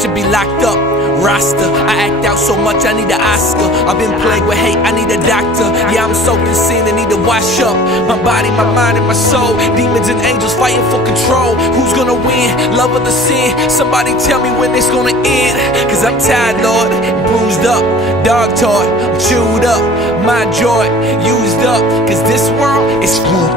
should be locked up. Rasta, I act out so much, I need an Oscar. I've been plagued with hate, I need a doctor. Yeah, I'm in sin, I need to wash up. My body, my mind, and my soul. Demons and angels fighting for control. Who's gonna win? Love or the sin? Somebody tell me when it's gonna end. Cause I'm tired, Lord. Bruised up, dog taught, chewed up. My joy used up. Cause this world is screwed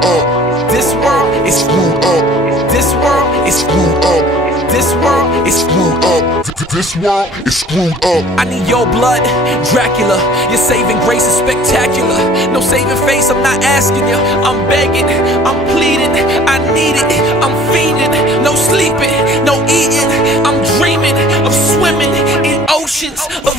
up. This world is screwed up. This world is screwed up. This world is screwed up. This world is screwed up. I need your blood, Dracula. Your saving grace is spectacular. No saving face, I'm not asking you. I'm begging, I'm pleading, I need it. I'm fiending, no sleeping, no eating. I'm dreaming of swimming in oceans of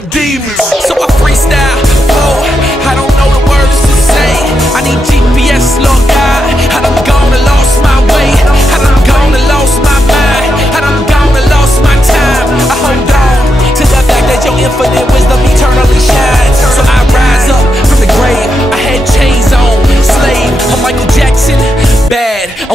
demons. So I freestyle,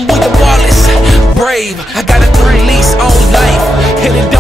I'm William Wallace, brave. I got a three lease on life, it